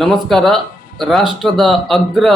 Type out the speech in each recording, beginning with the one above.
ನಮಸ್ಕಾರ. ರಾಷ್ಟ್ರದ ಅಗ್ರ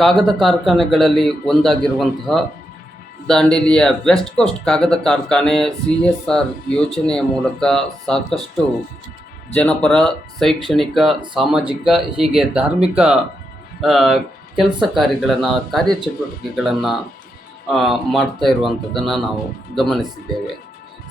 ಕಾಗದ ಕಾರ್ಖಾನೆಗಳಲ್ಲಿ ಒಂದಾಗಿರುವಂತಹ ದಾಂಡೇಲಿಯ ವೆಸ್ಟ್ ಕೋಸ್ಟ್ ಕಾಗದ ಕಾರ್ಖಾನೆ ಸಿ ಎಸ್ ಆರ್ ಯೋಜನೆಯ ಮೂಲಕ ಸಾಕಷ್ಟು ಜನಪರ, ಶೈಕ್ಷಣಿಕ, ಸಾಮಾಜಿಕ, ಹೀಗೆ ಧಾರ್ಮಿಕ ಕೆಲಸ ಕಾರ್ಯಗಳನ್ನು, ಕಾರ್ಯಚಟುವಟಿಕೆಗಳನ್ನು ಮಾಡ್ತಾ ಇರುವಂಥದ್ದನ್ನು ನಾವು ಗಮನಿಸಿದ್ದೇವೆ.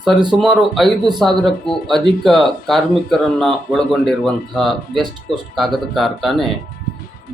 ಸರಿಸುಮಾರು ಐದು ಸಾವಿರಕ್ಕೂ ಅಧಿಕ ಕಾರ್ಮಿಕರನ್ನು ಒಳಗೊಂಡಿರುವಂತಹ ವೆಸ್ಟ್ ಕೋಸ್ಟ್ ಕಾಗದ ಕಾರ್ಖಾನೆ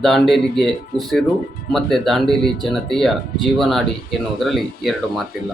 ದಾಂಡೇಲಿಗೆ ಉಸಿರು ಮತ್ತು ದಾಂಡೇಲಿ ಜನತೆಯ ಜೀವನಾಡಿ ಎನ್ನುವುದರಲ್ಲಿ ಎರಡು ಮಾತಿಲ್ಲ.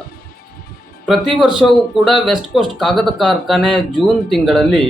ಪ್ರತಿ ವರ್ಷವೂ ಕೂಡ ವೆಸ್ಟ್ ಕೋಸ್ಟ್ ಕಾಗದ ಕಾರ್ಖಾನೆ ಜೂನ್ ತಿಂಗಳಲ್ಲಿ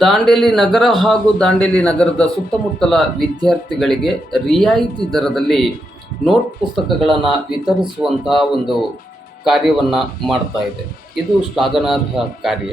ದಾಂಡೇಲಿ ನಗರ ಹಾಗೂ ದಾಂಡೇಲಿ ನಗರದ ಸುತ್ತಮುತ್ತಲ ವಿದ್ಯಾರ್ಥಿಗಳಿಗೆ ರಿಯಾಯಿತಿ ದರದಲ್ಲಿ ನೋಟ್ ಪುಸ್ತಕಗಳನ್ನು ವಿತರಿಸುವಂತಹ ಒಂದು ಕಾರ್ಯವನ್ನು ಮಾಡ್ತಾ ಇದೆ. ಇದು ಶ್ಲಾಘನಾರ್ಹ ಕಾರ್ಯ.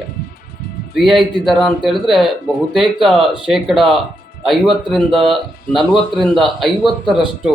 ರಿಯಾಯಿತಿ ದರ ಅಂತೇಳಿದ್ರೆ ಬಹುತೇಕ ಶೇಕಡ ಐವತ್ತರಿಂದ ನಲವತ್ತರಿಂದ ಐವತ್ತರಷ್ಟು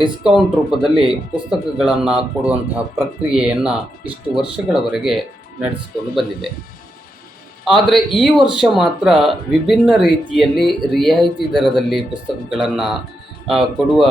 ಡಿಸ್ಕೌಂಟ್ ರೂಪದಲ್ಲಿ ಪುಸ್ತಕಗಳನ್ನು ಕೊಡುವಂತಹ ಪ್ರಕ್ರಿಯೆಯನ್ನು ಇಷ್ಟು ವರ್ಷಗಳವರೆಗೆ ನಡೆಸಿಕೊಂಡು ಬಂದಿದೆ. ಆದರೆ ಈ ವರ್ಷ ಮಾತ್ರ ವಿಭಿನ್ನ ರೀತಿಯಲ್ಲಿ ರಿಯಾಯಿತಿ ದರದಲ್ಲಿ ಪುಸ್ತಕಗಳನ್ನು ಕೊಡುವ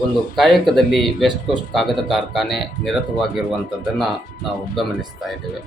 ಒಂದು ಕಾಯಕದಲ್ಲಿ ವೆಸ್ಟ್ ಕೋಸ್ಟ್ ಕಾಗದ ಕಾರ್ಖಾನೆ ನಿರತವಾಗಿರುವಂಥದ್ದನ್ನು ನಾವು ಗಮನಿಸ್ತಾ ಇದ್ದೇವೆ.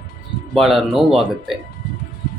ಭಾಳ ನೋವಾಗುತ್ತೆ.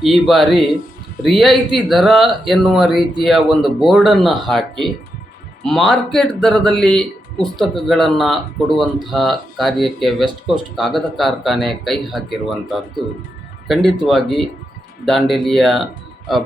ಈ ಬಾರಿ ರಿಯಾಯಿತಿ ದರ ಎನ್ನುವ ರೀತಿಯ ಒಂದು ಬೋರ್ಡನ್ನು ಹಾಕಿ ಮಾರ್ಕೆಟ್ ದರದಲ್ಲಿ ಪುಸ್ತಕಗಳನ್ನು ಕೊಡುವಂತಹ ಕಾರ್ಯಕ್ಕೆ ವೆಸ್ಟ್ ಕೋಸ್ಟ್ ಕಾಗದ ಕಾರ್ಖಾನೆ ಕೈ ಹಾಕಿರುವಂಥದ್ದು ಖಂಡಿತವಾಗಿ ದಾಂಡೇಲಿಯ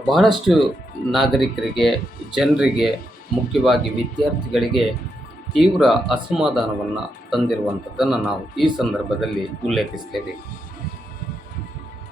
ಬಹಳಷ್ಟು ನಾಗರಿಕರಿಗೆ, ಜನರಿಗೆ, ಮುಖ್ಯವಾಗಿ ವಿದ್ಯಾರ್ಥಿಗಳಿಗೆ ತೀವ್ರ ಅಸಮಾಧಾನವನ್ನು ತಂದಿರುವಂಥದ್ದನ್ನು ನಾವು ಈ ಸಂದರ್ಭದಲ್ಲಿ ಉಲ್ಲೇಖಿಸಲೇಬೇಕು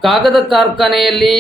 ಕಾಗದ ಕಾರ್ಖಾನೆಯಲ್ಲಿ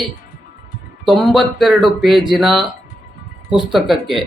ತೊಂಬತ್ತೆರಡು ಪೇಜಿನ ಪುಸ್ತಕಕ್ಕೆ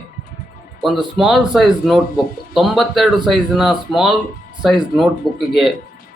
ಒಂದು ಸ್ಮಾಲ್ ಸೈಜ್ ನೋಟ್ಬುಕ್ ತೊಂಬತ್ತೆರಡು ಸೈಜಿನ ಸ್ಮಾಲ್ ಸೈಜ್ ನೋಟ್ಬುಕ್ಕಿಗೆ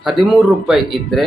ಹದಿಮೂರು ರೂಪಾಯಿ ಇದ್ದರೆ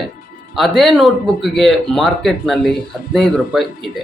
ಅದೇ ನೋಟ್ಬುಕ್ಗೆ ಮಾರ್ಕೆಟ್ನಲ್ಲಿ ಹದಿನೈದು ರೂಪಾಯಿ ಇದೆ.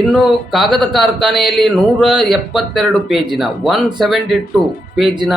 ಇನ್ನು ಕಾಗದ ಕಾರ್ಖಾನೆಯಲ್ಲಿ ನೂರ ಎಪ್ಪತ್ತೆರಡು ಪೇಜಿನ ಒನ್ ಸೆವೆಂಟಿ ಟು ಪೇಜಿನ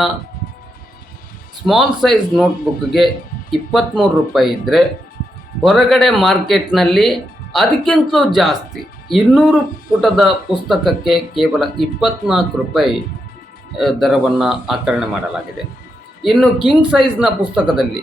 ಸ್ಮಾಲ್ ಸೈಜ್ ನೋಟ್ಬುಕ್ಗೆ ಇಪ್ಪತ್ತ್ಮೂರು ರೂಪಾಯಿ ಇದ್ದರೆ ಹೊರಗಡೆ ಮಾರ್ಕೆಟ್ನಲ್ಲಿ ಅದಕ್ಕಿಂತಲೂ ಜಾಸ್ತಿ ಇನ್ನೂರು ಪುಟದ ಪುಸ್ತಕಕ್ಕೆ ಕೇವಲ ಇಪ್ಪತ್ತ್ನಾಲ್ಕು ರೂಪಾಯಿ ದರವನ್ನು ಆಚರಣೆ ಮಾಡಲಾಗಿದೆ. ಇನ್ನು ಕಿಂಗ್ ಸೈಜ್ನ ಪುಸ್ತಕದಲ್ಲಿ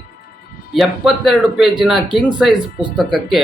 ಎಪ್ಪತ್ತೆರಡು ಪೇಜಿನ ಕಿಂಗ್ ಸೈಜ್ ಪುಸ್ತಕಕ್ಕೆ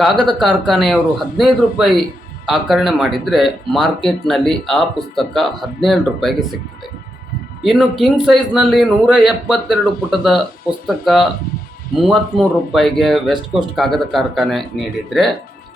ಕಾಗದ ಕಾರ್ಖಾನೆಯವರು ಹದಿನೈದು ರೂಪಾಯಿ ಆಕರಣೆ ಮಾಡಿದರೆ ಮಾರ್ಕೆಟ್ನಲ್ಲಿ ಆ ಪುಸ್ತಕ ಹದಿನೇಳು ರೂಪಾಯಿಗೆ ಸಿಗ್ತದೆ. ಇನ್ನು ಕಿಂಗ್ ಸೈಜ್ನಲ್ಲಿ ನೂರ ಎಪ್ಪತ್ತೆರಡು ಪುಟದ ಪುಸ್ತಕ ಮೂವತ್ತ್ಮೂರು ರೂಪಾಯಿಗೆ ವೆಸ್ಟ್ ಕೋಸ್ಟ್ ಕಾಗದ ಕಾರ್ಖಾನೆ ನೀಡಿದರೆ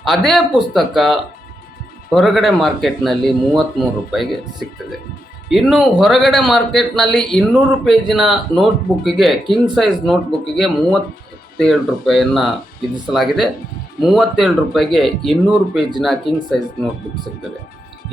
ಅದೇ ಪುಸ್ತಕ ಹೊರಗಡೆ ಮಾರ್ಕೆಟ್ನಲ್ಲಿ ಮೂವತ್ತ್ಮೂರು ರೂಪಾಯಿಗೆ ಸಿಗ್ತದೆ. ಇನ್ನು ಹೊರಗಡೆ ಮಾರ್ಕೆಟ್ನಲ್ಲಿ ಇನ್ನೂರು ಪೇಜಿನ ನೋಟ್ಬುಕ್ಕಿಗೆ ಕಿಂಗ್ ಸೈಜ್ ನೋಟ್ಬುಕ್ಕಿಗೆ ಮೂವತ್ತೇಳು ರೂಪಾಯಿಯನ್ನು ವಿಧಿಸಲಾಗಿದೆ. ಮೂವತ್ತೇಳು ರೂಪಾಯಿಗೆ ಇನ್ನೂರು ಪೇಜಿನ ಕಿಂಗ್ ಸೈಜ್ ನೋಟ್ಬುಕ್ ಸಿಗ್ತದೆ.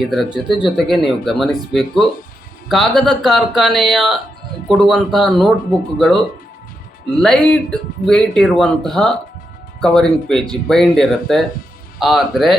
ಇದರ ಜೊತೆ ಜೊತೆಗೆ ನೀವು ಗಮನಿಸಬೇಕು. ಕಾಗದ ಕಾರ್ಖಾನೆಯ ಕೊಡುವಂತಹ ನೋಟ್ಬುಕ್ಗಳು, ಲೈಟ್ ವೆಯ್ಟ್ ಇರುವಂತಹ ಕವರಿಂಗ್ ಪೇಜ್ ಬೈಂಡ್ ಇರುತ್ತೆ. ಆದರೆ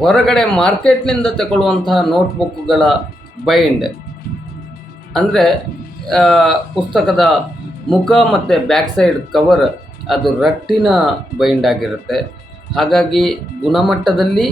ಹೊರಗಡೆ ಮಾರ್ಕೆಟ್ನಿಂದ ತಗೊಳ್ಳುವಂತಹ ನೋಟ್ಬುಕ್ಗಳ ಬೈಂಡ್ ಅಂದರೆ ಪುಸ್ತಕದ ಮುಖ ಮತ್ತು ಬ್ಯಾಕ್ ಸೈಡ್ ಕವರ್ ಅದು ರಟ್ಟಿನ ಬೈಂಡ್ ಆಗಿರುತ್ತೆ. ಹಾಗಾಗಿ ಗುಣಮಟ್ಟದಲ್ಲಿ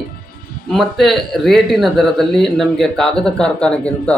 ಮತ್ತು ರೇಟಿನ ದರದಲ್ಲಿ ನಮಗೆ ಕಾಗದ ಕಾರ್ಖಾನೆಗಿಂತ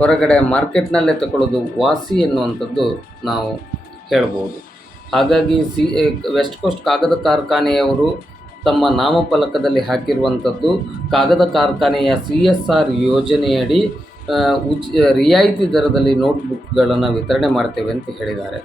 ಹೊರಗಡೆ ಮಾರ್ಕೆಟ್ನಲ್ಲೇ ತಗೊಳ್ಳೋದು ವಾಸಿ ಎನ್ನುವಂಥದ್ದು ನಾವು ಹೇಳ್ಬೋದು. ಹಾಗಾಗಿ ಸಿ ವೆಸ್ಟ್ ಕೋಸ್ಟ್ ಕಾಗದ ಕಾರ್ಖಾನೆಯವರು ತಮ್ಮ ನಾಮಫಲಕದಲ್ಲಿ ಹಾಕಿರುವಂಥದ್ದು ಕಾಗದ ಕಾರ್ಖಾನೆಯ ಸಿ ಎಸ್ ಆರ್ ಯೋಜನೆಯಡಿ ಉಚ್ ರಿಯಾಯಿತಿ ದರದಲ್ಲಿ ನೋಟ್ಬುಕ್ಗಳನ್ನು ವಿತರಣೆ ಮಾಡ್ತೇವೆ ಅಂತ ಹೇಳಿದ್ದಾರೆ.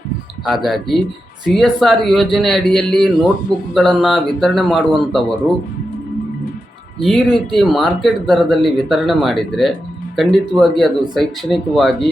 ಹಾಗಾಗಿ ಸಿ ಎಸ್ ಆರ್ ಯೋಜನೆ ಅಡಿಯಲ್ಲಿ ನೋಟ್ಬುಕ್ಗಳನ್ನು ವಿತರಣೆ ಮಾಡುವಂಥವರು ಈ ರೀತಿ ಮಾರ್ಕೆಟ್ ದರದಲ್ಲಿ ವಿತರಣೆ ಮಾಡಿದರೆ ಖಂಡಿತವಾಗಿ ಅದು ಶೈಕ್ಷಣಿಕವಾಗಿ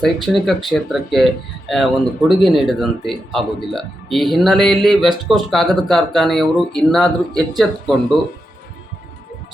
ಶೈಕ್ಷಣಿಕ ಕ್ಷೇತ್ರಕ್ಕೆ ಒಂದು ಕೊಡುಗೆ ನೀಡಿದಂತೆ ಆಗೋದಿಲ್ಲ ಈ ಹಿನ್ನೆಲೆಯಲ್ಲಿ ವೆಸ್ಟ್ ಕೋಸ್ಟ್ ಕಾಗದ ಕಾರ್ಖಾನೆಯವರು ಇನ್ನಾದರೂ ಎಚ್ಚೆತ್ತುಕೊಂಡು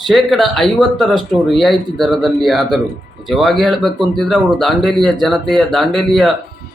ಶೇಕಡ ಐವತ್ತರಷ್ಟು ರಿಯಾಯಿತಿ ದರದಲ್ಲಿ ಆದರೂ ನಿಜವಾಗಿ ಹೇಳಬೇಕು ಅಂತಿದ್ರೆ ಅವರು ದಾಂಡೇಲಿಯ ಜನತೆಯ, ದಾಂಡೇಲಿಯ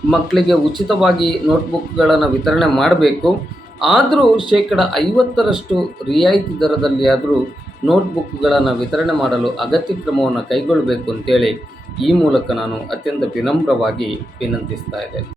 ಮಕ್ಕಳಿಗೆ ಉಚಿತವಾಗಿ ನೋಟ್ಬುಕ್ಗಳನ್ನು ವಿತರಣೆ ಮಾಡಬೇಕು. ಆದರೂ ಶೇಕಡ ಐವತ್ತರಷ್ಟು ರಿಯಾಯಿತಿ ದರದಲ್ಲಿ ಆದರೂ ನೋಟ್ಬುಕ್ಗಳನ್ನು ವಿತರಣೆ ಮಾಡಲು ಅಗತ್ಯ ಕ್ರಮವನ್ನು ಕೈಗೊಳ್ಳಬೇಕು ಅಂತೇಳಿ ಈ ಮೂಲಕ ನಾನು ಅತ್ಯಂತ ವಿನಮ್ರವಾಗಿ ವಿನಂತಿಸ್ತಾ ಇದ್ದೇನೆ.